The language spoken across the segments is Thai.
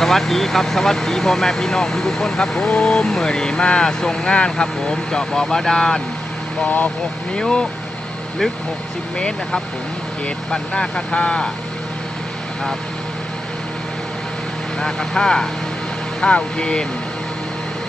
สวัสดีครับสวัสดีพ่อแม่พี่น้องทุกคนครับผมเมื่อนี้มาส่งงานครับผมเจาะบ่อบาดาลบ่อ6นิ้ว ลึก 60 เมตรนะครับ ผมเขตบ้านนาคาทาครับนาคาทาท่าอุเทน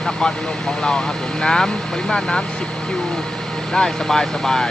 นครพนมของเราครับผมน้ำปริมาณน้ำ10คิวได้สบายสบาย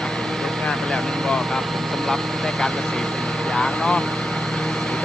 ครับผมงานไปแล้วนึ่งบ่อครับผมสำหรับในการเกษตรอย่างเนาะ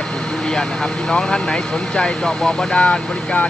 จะปลูกทุเรียนนะครับพี่น้องท่านไหนสนใจจาะบ่อบดาลบริการ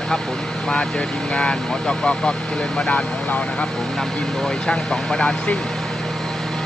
นะครับผมมาเจอทีมงานหมอจอกก็เจริญบดาลของเรานะครับ ผมนำทีมโดยช่างสองบดาลซิ่ง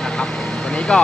นะครับผมตัวนี้ก็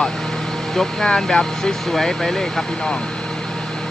จบงานแบบสวยๆไปเลยครับพี่น้อง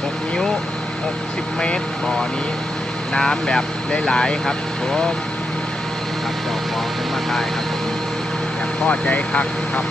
6 นิ้ว 60 เมตรบ่อนี้ น้ำแบบหลายๆครับผมครับจาะบ่อขึ้นมาได้ครับผมอยากพ่อใจคักครับ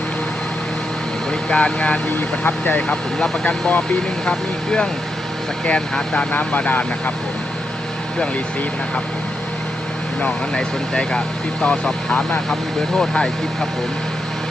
บริการงานดีประทับใจครับ ผมรับประกันบอปีหนึ่งครับ มีเครื่องสแกนหาตาน้ำบาดาลนะครับ ผมเครื่องรีซีฟนะครับผมพี่น้องท่านไหนสนใจก็ติดต่อสอบถามนะครับมีเบอร์โทรถ่ายคลิปครับผม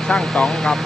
ช่างสองครับ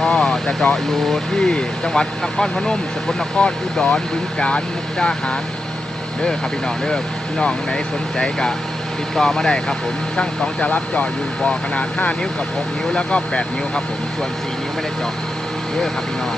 ก็จะเจาะอยู่ที่จังหวัดนครพนมสกลนครอุดรบึงกาฬมุกดาหารเด้อครับพี่น้องเด้อพี่น้องไหนสนใจก็ ติดต่อมาได้ครับผมช่างสองจะรับเจาะอยู่บ่อขนาด 5 นิ้วกับ 6 นิ้วแล้วก็ 8 นิ้วครับผมส่วน 4 นิ้วไม่ได้เจาะเยอะครับพี่น้อง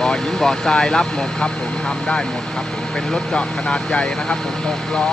บ่อหินบ่อทรายรับหมดครับผมทำได้หมดครับผมเป็นรถเจาะขนาดใหญ่นะครับผมหกล้อ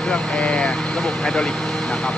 เครื่องแอร์ระบบไฮดรอลิกนะครับ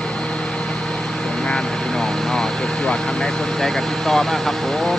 งานพี่น้องเนาะจุดจวดทำได้สนใจกับติดต่อมาครับผม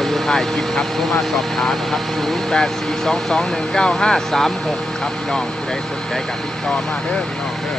ออยู่ท้ายคลิปครับโทรมาสอบถามนะครับ 0842219536 ครับพี่น้องผู้ใดสนใจกับติดต่อมาเด้อพี่น้องเด้อ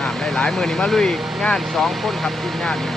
น้ำได้หลายมือนี่มาลุยงานสองคนครับทีมงานนี่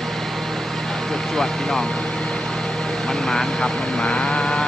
จวดจวดพี่น้อง มันหมานครับมันหมา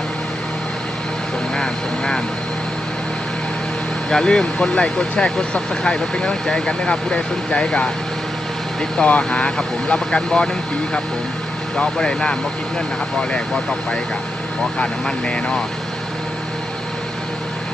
นส่งงานส่งงาน อย่าลืมกดไลค์กดแชร์กดซับสไครต์มาเป็นกำลังใจกันนะครับ ผู้ใดสนใจก็ติดต่อหาครับผมรับประกันบอหนึ่งปีครับผม จอบอะไรน้ำบอคิดเงินนะครับบอแรกบอต้องไปกับขอค่าน้ำมันแน่นอน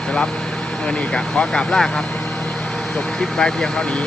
สำหรับเมื่อนี้ก็ขอกราบลาครับจบคลิปไปเพียงเท่านี้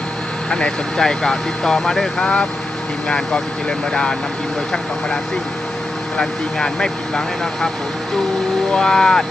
ท่านไหนสนใจก็ติดต่อมาเด้อครับ ทีมงานกอกิจเจริญบดานนำทีมโดยช่างตองบดานซิ่งการันตีงานไม่ผิดหวังแน่นอนครับผมจวด